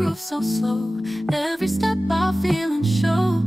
grow so slow. Every step I feel and show.